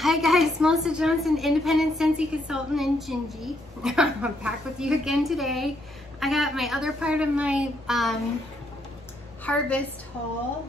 Hi guys, Melissa Johnson, independent Scentsy consultant in Gingy. I'm back with you again today. I got my other part of my um, harvest haul.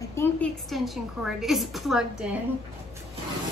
I think the extension cord is plugged in.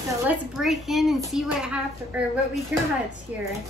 So let's break in and see what happened or what we got here.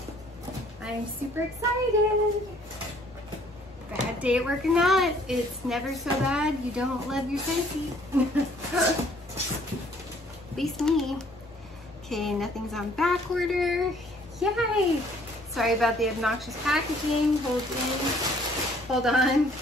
I'm super excited. Bad day at work or not, it's never so bad you don't love your Scentsy. At least me. Okay, nothing's on back order. Yay! Sorry about the obnoxious packaging. Hold in. Hold on.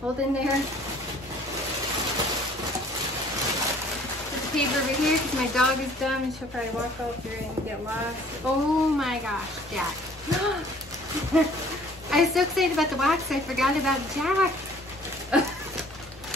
Hold in there. Paper over here because my dog is dumb and she'll probably walk through and get lost. Oh my gosh, Jack. I was so excited about the wax, I forgot about Jack.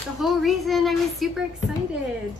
the whole reason I was super excited.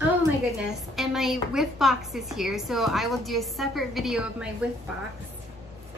Oh my goodness. And my whiff box is here, so I will do a separate video of my whiff box.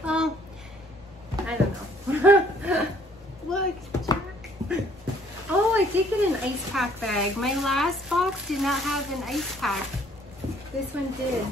Well, I don't know. Look, Jack. Oh, I did get an ice pack bag. My last box did not have an ice pack. This one did.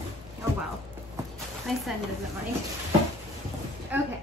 Oh well. My son doesn't mind. Okay.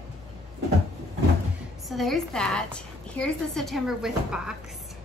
So there's that. Here's the September whiff box.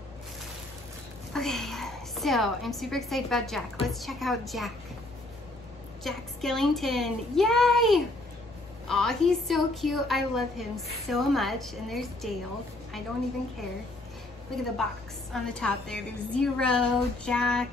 Okay, so I'm super excited about Jack. Let's check out Jack. Jack Skellington, yay! Aw, he's so cute. I love him so much. And there's Dale. I don't even care. Look at the box on the top there. There's Zero, Jack,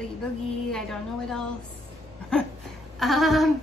Oogie Boogie, I don't know what else. um,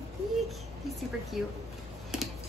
he's super cute.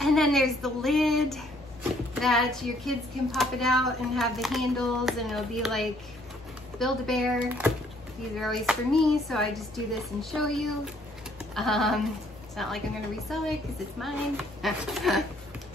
And then there's the lid that your kids can pop it out and have the handles and it'll be like Build-A-Bear. These are always for me, so I just do this and show you. Um, it's not like I'm gonna resell it because it's mine.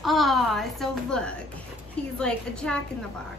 Aw, so look. He's like a jack in the box.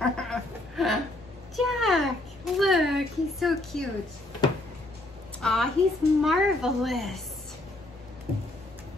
Jack, look, he's so cute. Aw, he's marvelous.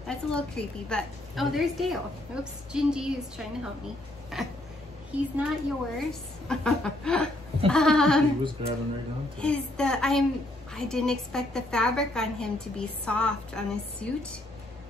That's a little creepy, but oh, there's Dale. Oops, Gingy is trying to help me. He's not yours. um, he was grabbing right onto it. his the I'm I didn't expect the fabric on him to be soft on his suit.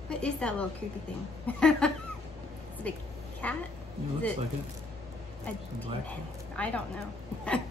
What is that little creepy thing? is it a cat? It Is looks it like it. a black demon? I don't know.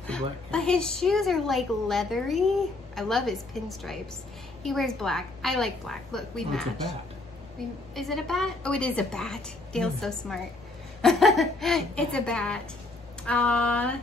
The black But his shoes are like leathery. I love his pinstripes. He wears black. I like black. Look, we Oh, it's a match. We, is it a bat? Oh, it is a bat. Dale's so smart. it's a bat. Uh,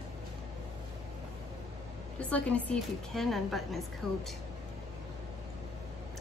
just looking to see if you can unbutton his coat.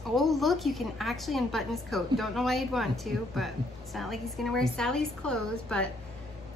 Oh, look, you can actually unbutton his coat. Don't know why you'd want to, but it's not like he's gonna wear Sally's clothes, but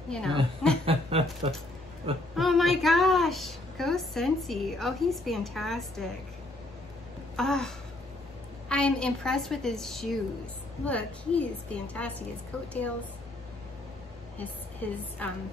you know. oh my gosh, go Scentsy. Oh, he's fantastic. Oh, I'm impressed with his shoes. Look, he is fantastic. His coattails, his his um,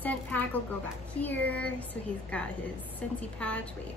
scent pack will go back here. So he's got his Scentsy patch. Wait,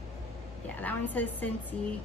yeah, that one says Scentsy.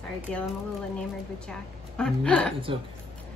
Sorry, Gail, I'm a little enamored with Jack. It's okay.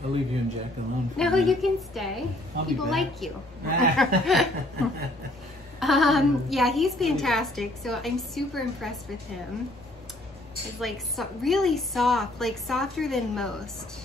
I'll leave you and Jack alone. No, you can stay. I'll People like you. um, yeah, he's fantastic. So I'm super impressed with him. It's like so, really soft, like softer than most.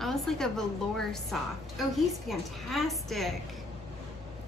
Almost like a velour soft. Oh, he's fantastic.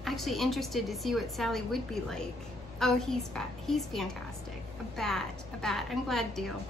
Actually interested to see what Sally would be like. Oh, he's fat. He's fantastic. A bat, a bat. I'm glad Dale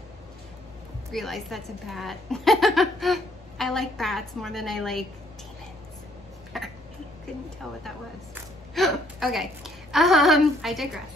realized that's a bat. I like bats more than I like demons. Couldn't tell what that was. okay, um, I digress.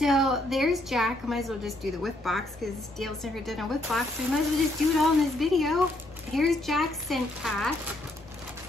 So there's Jack. I might as well just do the whiff box because Dale's never done a whiff box. So we might as well just do it all in this video. Here's Jack's scent pack.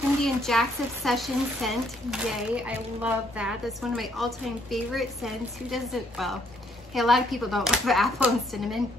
Cindy and Jack's Obsession scent. Yay, I love that. That's one of my all-time favorite scents. Who doesn't? Well, okay, a lot of people don't love apple and cinnamon.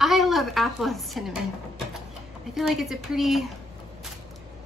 I love apple and cinnamon. I feel like it's a pretty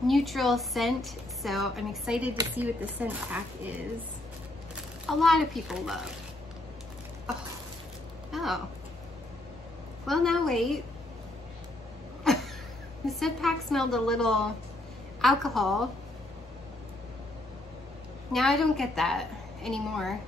neutral scent, so I'm excited to see what the scent pack is. A lot of people love. Oh. oh. Well, now wait. the scent pack smelled a little alcohol. Now I don't get that anymore.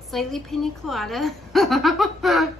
Slightly pina colada. I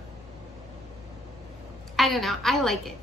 don't know. I like it.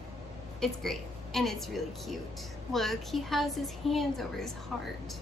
It's great. And it's really cute. Look, he has his hands over his heart.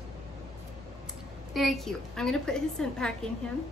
Very cute. I'm to put his scent pack in him.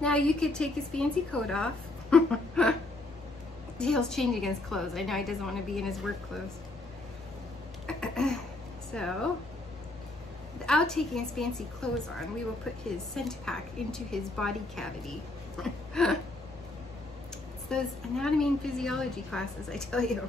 Now you could take his fancy coat off. Dale's changing his clothes. I know he doesn't want to be in his work clothes. so, without taking his fancy clothes on, we will put his scent pack into his body cavity. it's those anatomy and physiology classes, I tell you.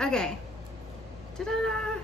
Okay. Ta-da!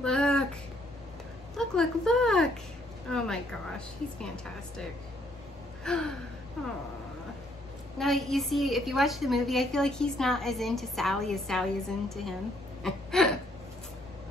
Look. Look, look, look. Oh my gosh, he's fantastic. Now, you see, if you watch the movie, I feel like he's not as into Sally as Sally is into him.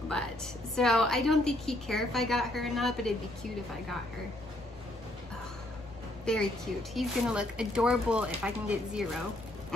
but, so I don't think he'd care if I got her or not, but it'd be cute if I got her. Oh, very cute. He's gonna look adorable if I can get zero.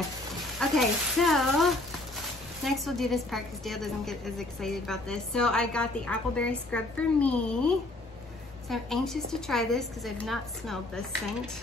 okay, so next we'll do this part because Dale doesn't get as excited about this. So I got the Appleberry Scrub for me. So I'm anxious to try this because I've not smelled this scent.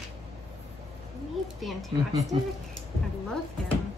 He's fantastic. I love him.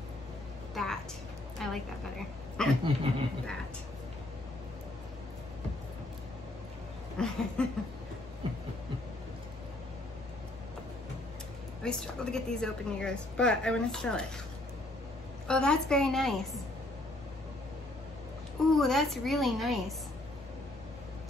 That. I like that better. that. I struggle to get these open, you guys, but I want to sell it. Oh, that's very nice. Ooh, that's really nice.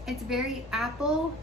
It's very apple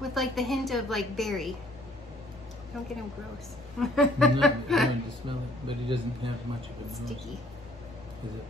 with like the hint of like berry. Don't get him gross. no, I to smell it, but he doesn't have much of it. It's sticky. Is it?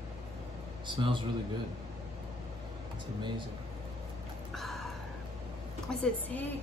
Smells really good. It's amazing. What does it say?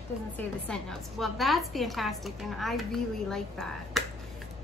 It doesn't say the scent notes. Well, that's fantastic, and I really like that.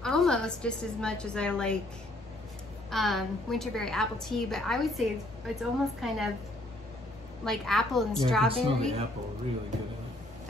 Almost just as much as I like um, winterberry apple tea, but I would say it's, it's almost kind of like apple and yeah, strawberry. I can smell the apple really good.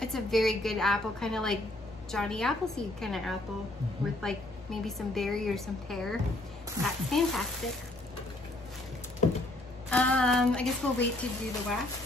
It's a very good apple, kind of like Johnny Appleseed kind of apple mm -hmm. with like maybe some berry or some pear. That's fantastic. Um, I guess we'll wait to do the wax.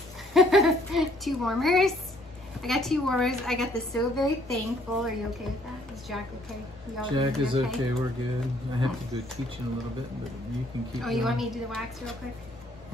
two warmers. I got two warmers. I got the So Very Thankful. Are you okay with that? Is Jack okay? Jack is okay? okay? We're good. I have to go teaching a little bit, but you can keep Oh, you want me to do the wax real quick?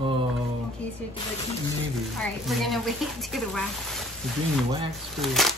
Oh. In case you have to Maybe. All right, we're going to wait to do the wax. We're doing the wax first.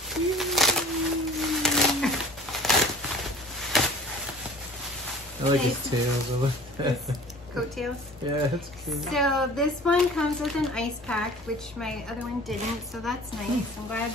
I like his tails. I that. Coattails? Yeah, that's cute. So this one comes with an ice pack, which my other one didn't, so that's hmm. nice. I'm glad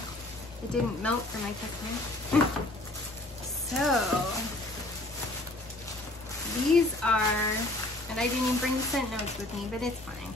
it didn't melt for my customer. so, these are, and I didn't even bring the scent notes with me, but it's fine.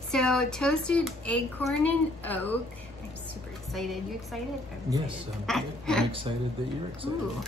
So, toasted acorn and oak. I'm super excited. You excited? I'm yes, excited. I'm, I'm excited that you're excited. Ooh.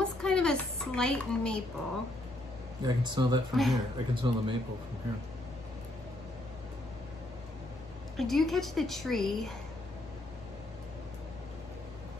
almost kind of a slight maple. Yeah, I can smell that from here. I can smell the maple from here. I do catch the tree.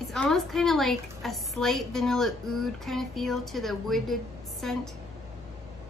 It's almost kind of like a slight vanilla oud kind of feel to the wooded scent.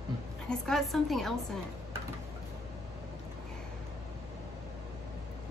Hmm. And it's got something else in it.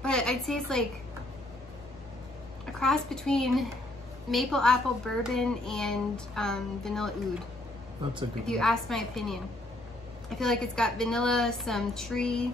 But I'd say it's like a cross between maple apple bourbon and um, vanilla oud. That's a good If you one. ask my opinion. I feel like it's got vanilla, some tree,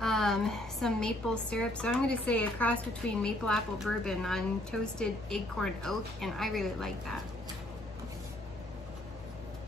um, some maple syrup. So I'm going to say a cross between maple apple bourbon on toasted acorn oak, and I really like that.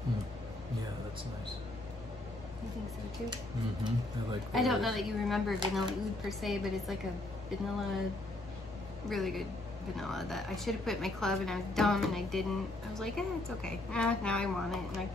Mm. Yeah, that's nice. You think so too? Mm-hmm. I like. I don't know that you remember vanilla oud per se, but it's like a vanilla, really good vanilla that I should have put in my club and I was dumb and I didn't. I was like, eh, it's okay. Eh, now I want it and I,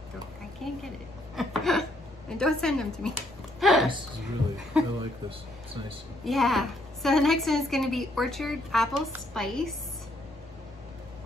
I can't get it. and don't send them to me. This is really, I like this. It's nice. Yeah. So the next one is going to be Orchard Apple Spice.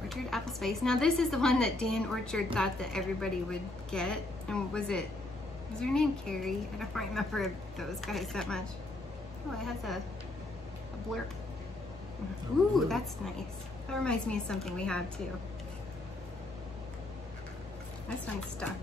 Orchard Apple Spice. Now this is the one that Dan Orchard thought that everybody would get. And was it, was her name Carrie? I don't remember those guys that much. Oh, it has a, a blurb. Ooh, that's nice. That reminds me of something we have too. This one's stuck.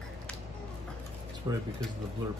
It's right because of the blurb.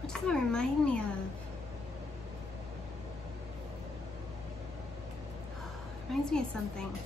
What does that remind me of? Reminds me of something.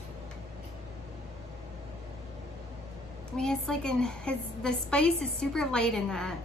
I mean, it's like in his, the spice is super light in that.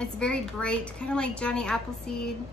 It's very bright, kind of like Johnny Appleseed.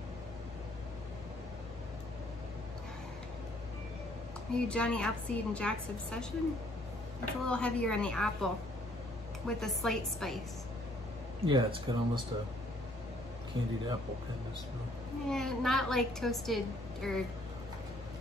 Are you Johnny Appleseed and Jack's Obsession. It's a little heavier on the apple with a slight spice. Yeah, it's got almost a candied apple kind of smell. Yeah, not like toasted or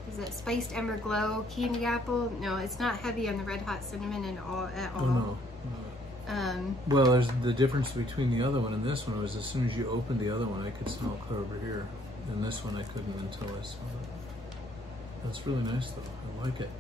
is it spiced ember glow candy apple? No, it's not heavy on the red hot cinnamon at all. At all. Oh no. no. Um, Well, there's the difference between the other one and this one was as soon as you opened the other one, I could smell clear over here, and this one I couldn't until I smelled it. That's really nice though. I like it.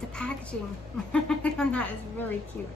the packaging on that is really cute.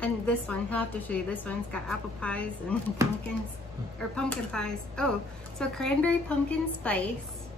And this one, I'll have to show you. This one's got apple pies and pumpkins, or pumpkin pies. Oh, so cranberry pumpkin spice.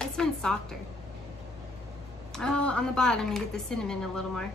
This one's softer. Oh, on the bottom you get the cinnamon a little more.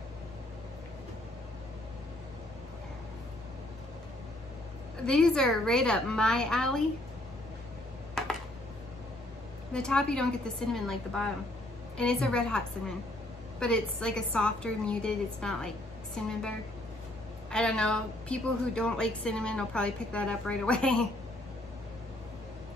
These are right up my alley. The top you don't get the cinnamon like the bottom. And it's a red hot cinnamon. But it's like a softer muted, it's not like cinnamon bear. I don't know, people who don't like cinnamon will probably pick that up right away.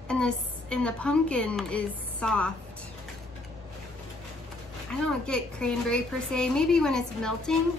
And this, and the pumpkin is soft. I don't get cranberry per se, maybe when it's melting.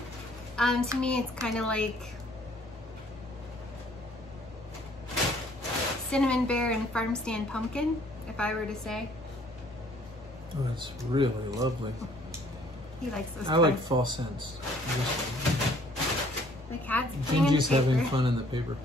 Um, to me it's kind of like cinnamon bear and farm stand pumpkin, if I were to say. Oh, it's really lovely. He likes those. I like fall scents. Cat's playing in the Gingy's having fun in the paper.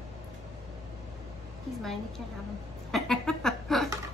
He's mine. You can't have him.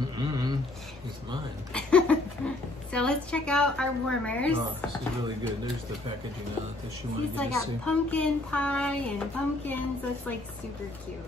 Mm-mm. It's mine. so let's check out our warmers. Oh, this is really good. There's the packaging on it that she wanted He's like to got see. pumpkin pie and pumpkins. It's like super cute.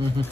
Mhm.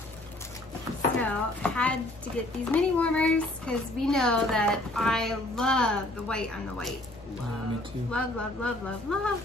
So had to get these mini warmers because we know that I love the white on the white. Yeah, me too. love, love, love, love, love.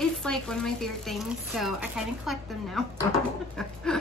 It's like one of my favorite things, so I kind of collect them now.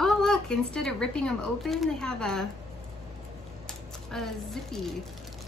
oh look, instead of ripping them open, they have a a zippy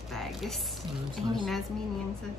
bag. This Oh, Annie nice. Masmenian says.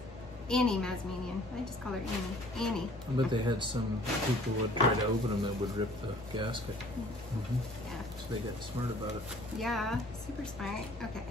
Annie Masmenian. I just call her Annie. Annie. I bet they had some people would try to open them that would rip the gasket. hmm Yeah. So they got smart about it. Yeah, super smart. Okay.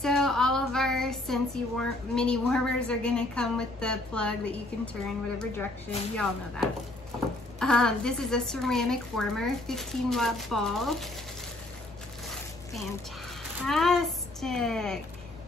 So all of our Scentsy war mini warmers are gonna come with the plug that you can turn whatever direction. Y'all know that. Um, this is a ceramic warmer, 15 watt bulb. Fantastic.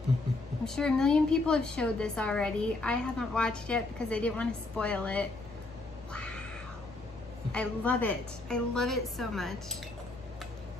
I'm sure a million people have showed this already. I haven't watched yet because I didn't want to spoil it. Wow. I love it. I love it so much.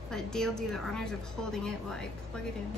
Let Dale do the honors of holding it while I plug it in.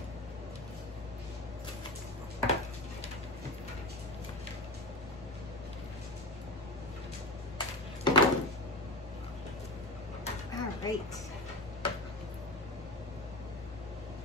All right.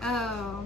Oh.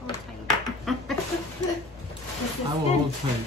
Hold tight. I will good. hold tight.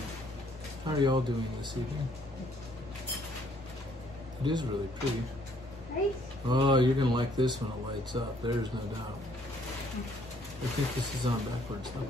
How are y'all doing this evening? It is really pretty. Right? Oh, you're gonna like this when it lights up. There's no doubt. I think this is on backwards though.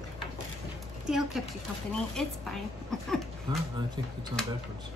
Dale kept you company. It's fine. Huh? I think it's on backwards.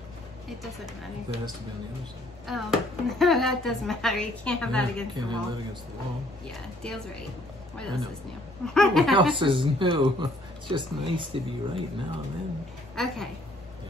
It doesn't matter. That has to be on the other side. Oh, no, that doesn't matter. You can't have that Yeah, against can't the have wall. that against the wall. Yeah, Dale's right. What else is new? what else is new? It's just nice to be right now and then. Okay,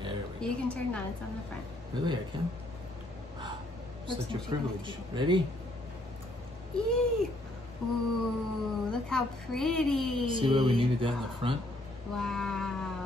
There we go. you can turn that. It's on the front. Really, I can? Let's Such a see what you can privilege. Ready? Yee! Ooh, look how pretty. See where we needed that in the front? Wow.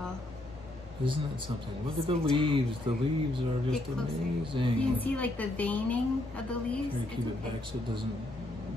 Isn't that something? Look at the leaves. The leaves are just amazing. You can see like the veining of the leaves. Try to keep it back so it doesn't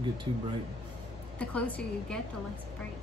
get too bright. The closer you get, the less bright.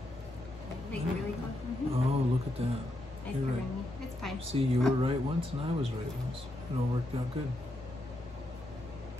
Like really close. Mhm. Oh, look at that. Nice You're right. me. It's fine. See, you were right once and I was right once. It all worked out good.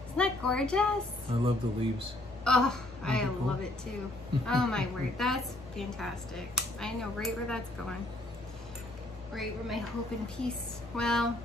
Isn't that gorgeous? I love the leaves. Oh, I That'd be cool. love it too. Oh my word, that's fantastic. I know right where that's going. Right where my hope and peace. Well,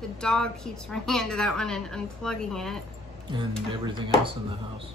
the dog keeps running into that one and unplugging it. And everything else in the house.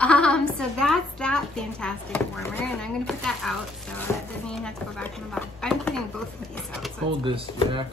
um, so that's that fantastic warmer, and I'm gonna put that out so that doesn't even have to go back in the box. I'm putting both of these out. So, Hold this, Jack.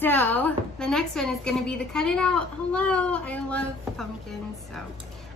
so the next one is gonna be the cut it out. Hello, I love pumpkins, so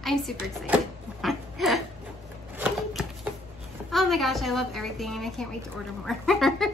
I'm super excited. oh my gosh, I love everything, and I can't wait to order more.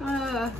Uh,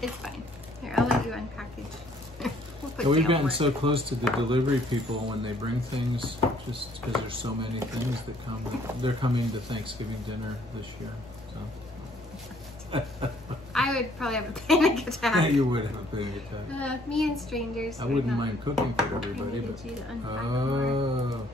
it's fine. Here, I'll let you unpackage. we'll We've gotten so close to the delivery people when they bring things, just because there's so many things that come. They're coming to Thanksgiving dinner this year, so. I would probably have a panic attack. you would have a big attack. Uh, me and strangers. I would wouldn't mind cooking for everybody, but you to unpack more.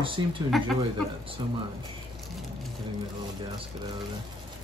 You seem to enjoy that so much. Getting that little gasket out of there.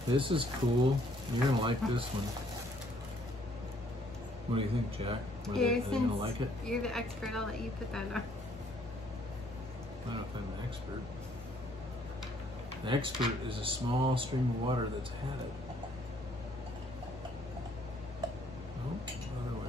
This is cool. You're gonna like this one. What do you think, Jack? They, Here, they gonna like it? you're the expert, I'll let you put that on. I don't know if I'm an expert. The expert is a small stream of water that's had it. Oh, other way.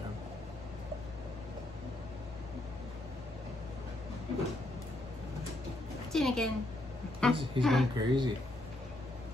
Jinnigan. He's, he's going crazy.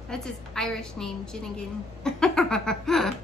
That's his Irish name, Jinnigan.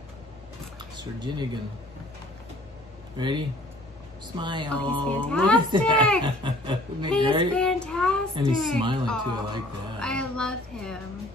Sir Ginnigan. Ready? Smile. Oh, he's it He's great? fantastic. And he's smiling, too. I like that. I love him.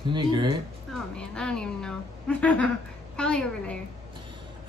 Isn't he great? Oh man, I don't even know. Probably over there.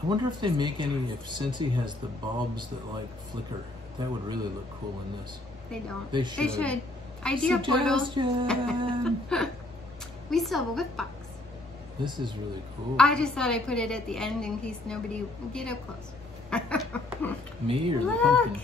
I wonder if they make any, if since he has the bulbs that like flicker, that would really look cool in this. They don't. They They should. should. Idea portal. We still have a whiff box. this is really cool. I just thought I put it at the end in case nobody get up close. Me or the Look. pumpkin?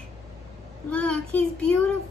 Look, he's beautiful.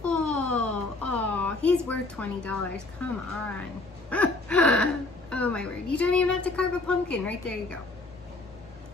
Oh, he's worth twenty dollars. Come on. oh my word! You don't even have to carve a pumpkin. Right there, you go.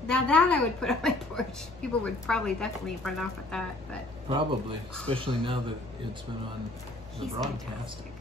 Now that I would put on my porch. People would probably definitely run off with that, but Probably, especially now that it's been on the he's broadcast. fantastic.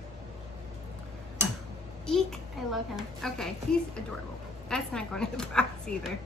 Eek! I love him. Okay, he's adorable. That's not going in the box either.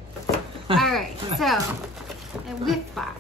All right, so a whiff box.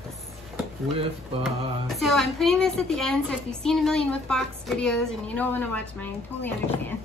Whiff box. So I'm putting this at the end, so if you've seen a million whiff box videos and you don't want to watch mine, totally understand.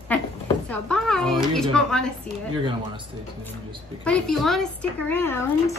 So bye Oh, if you're gonna- don't want to see it. You're gonna want to stay tuned just because. But if you want to stick around,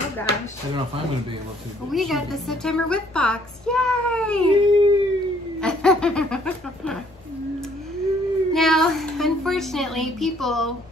oh gosh. I don't know if I'm gonna be able to. We got the. September whiff box. Yay! now, unfortunately, people,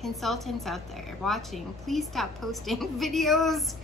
consultants out there watching, please stop posting videos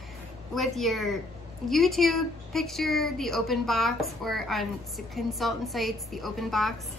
with your YouTube picture, the open box, or on consultant sites, the open box.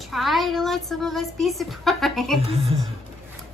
Try to let some of us be surprised.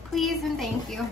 please and thank you.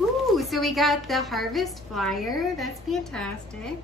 Ooh, so we got the harvest flyer. That's fantastic.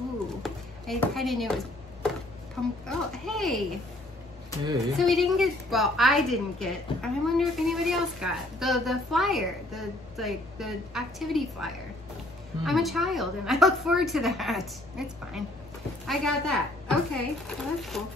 Ooh, I kind of knew it was pump. Oh, hey. Hey. So we didn't get. Well, I didn't get. I wonder if anybody else got the the flyer, the like the activity flyer. I'm a hmm. child and I look forward to that. It's fine. I got that. Okay, well, that's cool.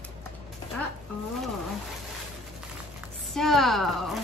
Oh. So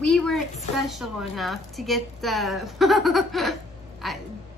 we weren't special enough to get the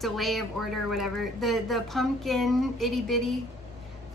delay of order or whatever. The the pumpkin itty bitty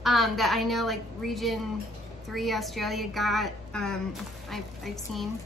um, that I know like region three Australia got. Um, I've, I've seen.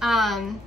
Um,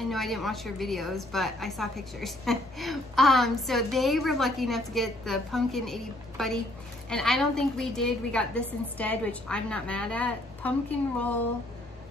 I know I didn't watch your videos, but I saw pictures. um, so they were lucky enough to get the pumpkin itty buddy, and I don't think we did. We got this instead, which I'm not mad at. Pumpkin roll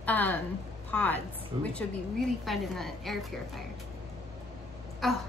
um, pods, Ooh. which would be really fun in the air purifier. Oh,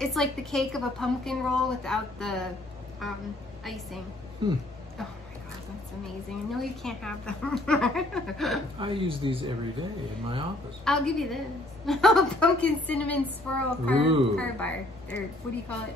it's like the cake of a pumpkin roll without the um, icing. Hmm. Oh my god, that's amazing. No, you can't have them. I use these every day in my office. I'll give you this. pumpkin cinnamon swirl car, car bar. Or what do you call it?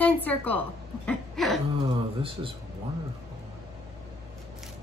Scent circle. Oh, this is wonderful.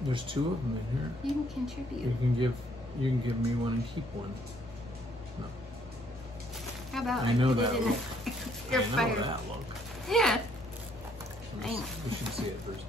There's two of them in here. you can contribute. You can give you can give me one and keep one. No. How about I know that look. air I know fryer? that look. Yeah. We should see it first.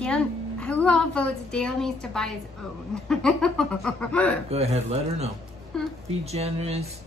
Dale, who all votes Dale needs to buy his own? Go ahead, let her know. Hmm. Be generous.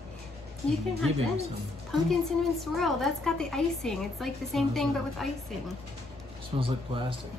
You can have this. some. Pumpkin cinnamon swirl. That's got the icing. It's like the same thing but with icing. Smells like plastic.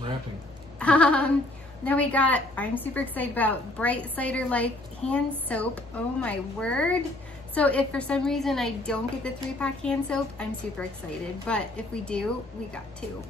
Wrapping. Um, then we got, I'm super excited about Bright Cider Life hand soap. Oh my word. So if for some reason I don't get the three pack hand soap, I'm super excited. But if we do, we got two.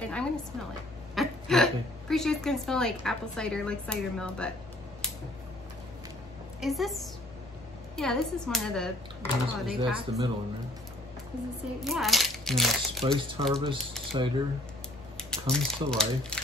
And I'm gonna smell it. Okay. Pretty sure it's gonna smell like apple cider, like cider mill, but is this, yeah, this is one of the That's, holiday that's packs. the middle one, right? Does it say, yeah. Yeah, spiced harvest cider comes to life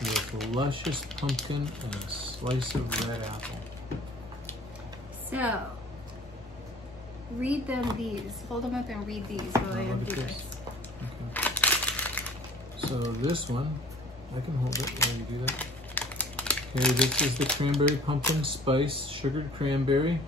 with luscious pumpkin and a slice of red apple. So, read them these. Hold them up and read these while I Oh, undo this. this. Okay. So this one, I can hold it while you do that. Okay, this is the cranberry pumpkin spice sugared cranberry.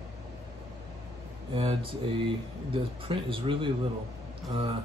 Adds a, the print is really little. Uh,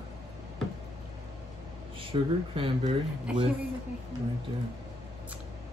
sugared cranberry with, can't read it right there.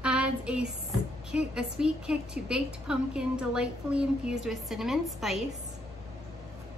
Adds a, kick, a sweet kick to baked pumpkin, delightfully infused with cinnamon spice.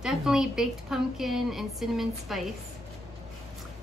Definitely baked pumpkin and cinnamon spice.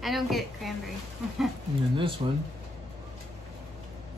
I don't get cranberry. And then this one,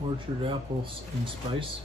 orchard apples and spice.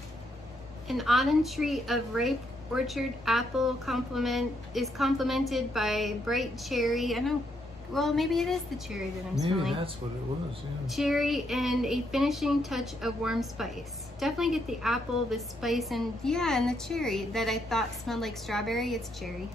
An autumn tree of ripe orchard apple complement is complemented by bright cherry. I don't. Well, maybe it is the cherry that I'm Maybe smelling. that's what it was, yeah. Cherry and a finishing touch of warm spice. Definitely get the apple, the spice, and yeah, and the cherry that I thought smelled like strawberry. It's cherry.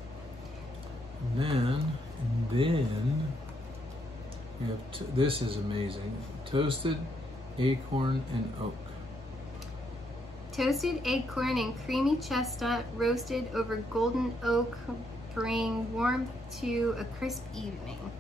And then, and then, you have this is amazing. Toasted acorn and oak. Toasted acorn and creamy chestnut roasted over golden oak bring warmth to a crisp evening.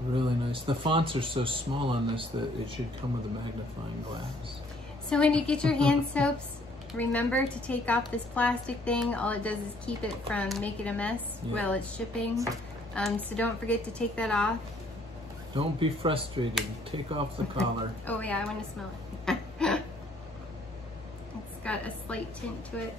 Really nice. The fonts are so small on this that it should come with a magnifying glass. So when you get your hand soaps, remember to take off this plastic thing. All it does is keep it from making a mess Yeah. while it's shipping. Um, so don't forget to take that off. Don't be frustrated. Take off the collar. Oh yeah, I want to smell it. it's got a slight tint to it.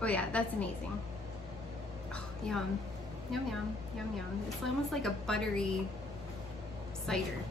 Oh yeah, that's amazing. Oh, yum. Yum yum. Yum yum. It's almost like a buttery cider.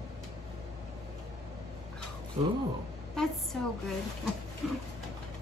Oh, That's so good.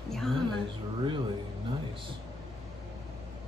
yum. is really nice.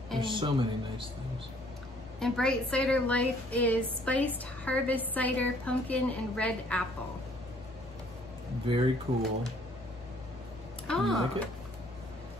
And, There's so many nice things. And Bright Cider Life is spiced harvest cider, pumpkin, and red apple. Very cool. Oh, like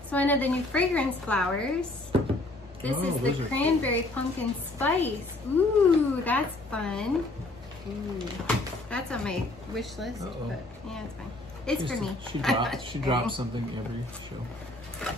so one of the new fragrance flowers. This Oh, is the cranberry pumpkin spice. Ooh, that's fun. Ooh, that's on my wish list, Uh-oh. but yeah, it's fine. It's for me. She drops. She drops something every show.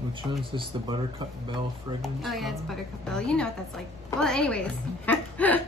Which one's this? The Buttercup Bell fragrance? Oh yeah, it's? Buttercup Bell. You know what that's like. Well, anyways.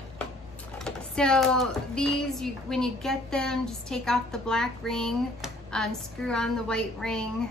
so these, you, when you get them, just take off the black ring, um, screw on the white ring,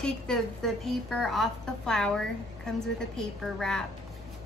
take the, the paper off the flower, comes with a paper wrap,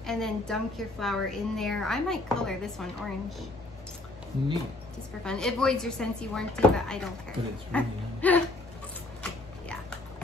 and then dunk your flower in there. I might color this one orange, Neat, just for fun. It voids your Scentsy warranty, but I don't care. but it's really nice.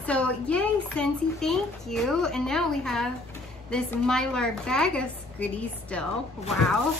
So yay, Scentsy, thank you. And now we have this Mylar bag of goodies still. Wow.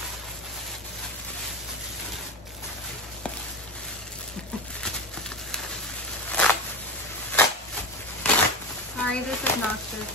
Sorry, this is obnoxious.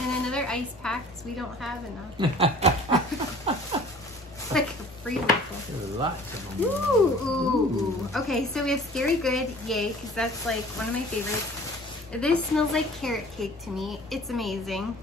And another ice pack, we don't have enough. like a free refill. Lots of them. Ooh, ooh, ooh. Okay, so we have Scary Good, yay, because that's like one of my favorites. This smells like carrot cake to me. It's amazing.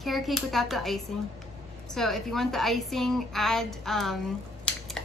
Carrot cake without the icing. So if you want the icing, add um,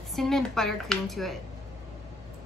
cinnamon buttercream to it.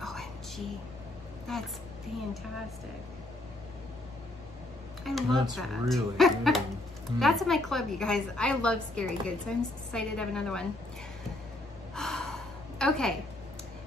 OMG, that's fantastic. I love That's that. really good. Mm. That's at my club, you guys. I love Scary Good, so I'm excited to have another one. Okay,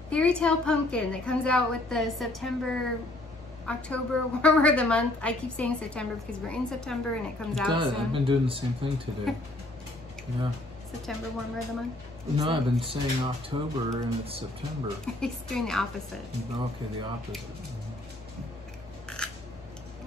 Fairy Tale Pumpkin that comes out with the September, October warmer of the month. I keep saying September because we're in September and it comes It out does. soon. I've been doing the same thing today. yeah. September warmer of the month. No, I've been saying October and it's September. He's doing the opposite. Okay, the opposite.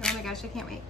Oh my gosh, I can't wait.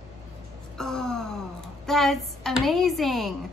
Oh, that's amazing.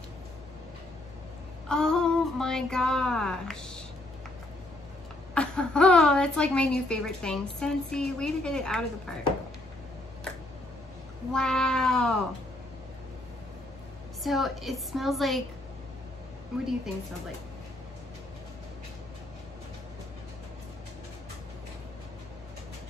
Oh my gosh. Oh, that's like my new favorite thing. Scentsy, way to hit it out of the park. Wow. So it smells like, what do you think it smells like?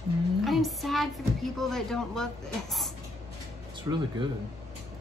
Mm. I'm sad for the people that don't love this. It's really good.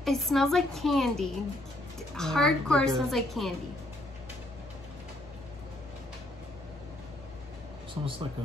It smells like candy. Oh, Hardcore okay. smells like candy. It's almost like a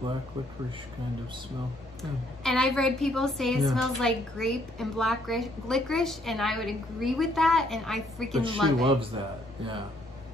black licorice kind of smell. Yeah. And I've read people say it Yeah. smells like grape and black licorice, and I would agree with that, and I freaking But love it. She loves that. Yeah.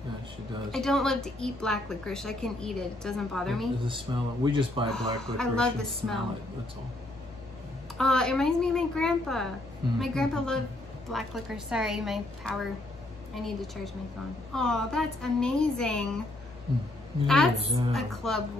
Yeah, she does. I don't love to eat black licorice. I can eat it. It doesn't bother me. The smell. We just buy black licorice. I love the smell. it. That's all. Oh, it reminds me of my grandpa. My Mhm. grandpa loved black licorice. Sorry, my power. I need to charge my phone. Oh, that's amazing. It That's a club.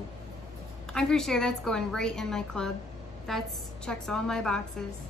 I'm pretty sure that's going right in my club. That's checks all my boxes,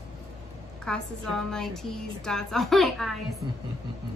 crosses all my T's, dots all my I's.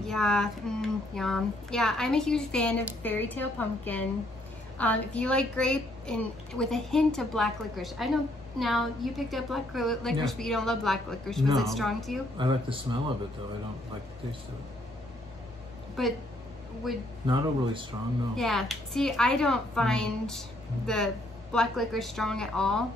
Yeah, mm, yum. Yeah, I'm a huge fan of Fairy Tale Pumpkin. Um, if you like grape and with a hint of black licorice, I know now you picked up black licorice, Yeah. but you don't love black licorice. Was No. it strong to you? I like the smell of it though. I don't like the taste of it. But would Not overly strong, no. yeah. See, I don't Mm. find the black liquor strong at all.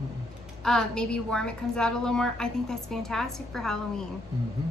Uh, maybe warm it comes out a little more. I think that's fantastic for Halloween. hmm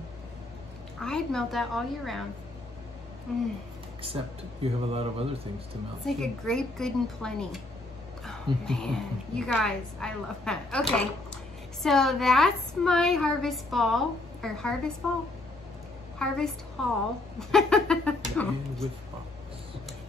I'd melt that all year round. Mm. Except you have a lot of other things to melt. It's like a grape good and plenty. Oh man, you guys, I love that. Okay, so that's my harvest ball or harvest ball, harvest haul, And whiff box.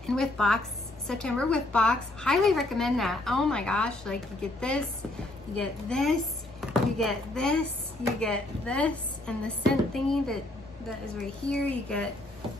and whiff box September whiff box. Highly recommend that. Oh my gosh, like you get this, you get this, you get this, you get this, and the scent thingy that that is right here. You get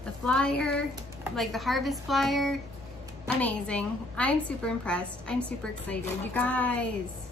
the flyer, like the harvest flyer. Amazing. I'm super impressed. I'm super excited. You guys.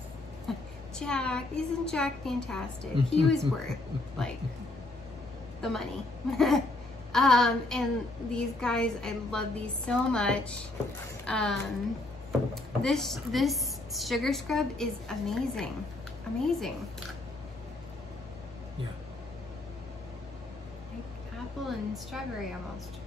Jack, isn't Jack fantastic? He was worth like the money. um, and these guys, I love these so much. Um, this this sugar scrub is amazing, amazing. Yeah. Like apple and strawberry almost.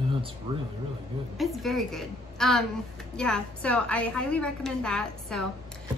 Yeah, it's really, really good. It's very good. Um, yeah, so I highly recommend that. So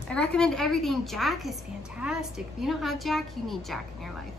I recommend everything. Jack is fantastic. If you don't have Jack, you need Jack in your life.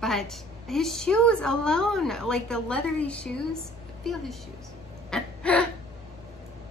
But his shoes alone, like the leathery shoes, feel his shoes.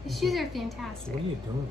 his shoes are fantastic. What are you doing?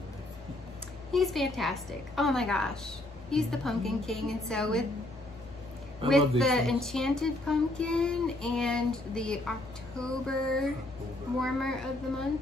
He's fantastic. Oh my gosh. He's the pumpkin king. And so with I with the things. enchanted pumpkin and the October warmer of the month.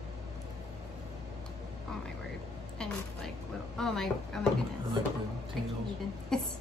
Oh my word. And like little oh my oh my I goodness. like the I can't even it's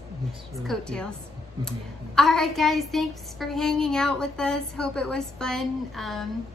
really coattails. Cute. Mhm. Alright guys, thanks for hanging out with us. Hope it was fun. Um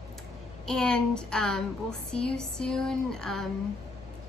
and um we'll see you soon. Um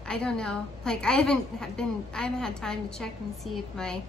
I don't know. Like I haven't been I haven't had time to check and see if my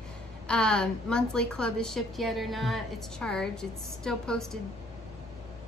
um, monthly club is shipped yet or not. It's charged. It's still posted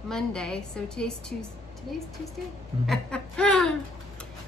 Monday. So today's Tuesday. Today's Tuesday?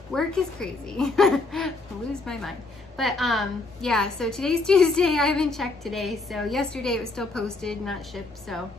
Work is crazy. Lose my mind. But um, yeah, so today's Tuesday. I haven't checked today. So yesterday it was still posted, not shipped. So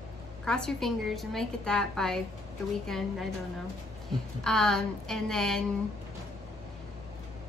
cross your fingers and make it that by the weekend. I don't know. um, and then,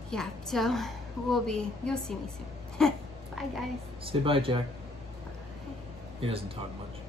yeah, so we'll be, you'll see me soon. Bye guys. Say bye, Jack. He doesn't talk much.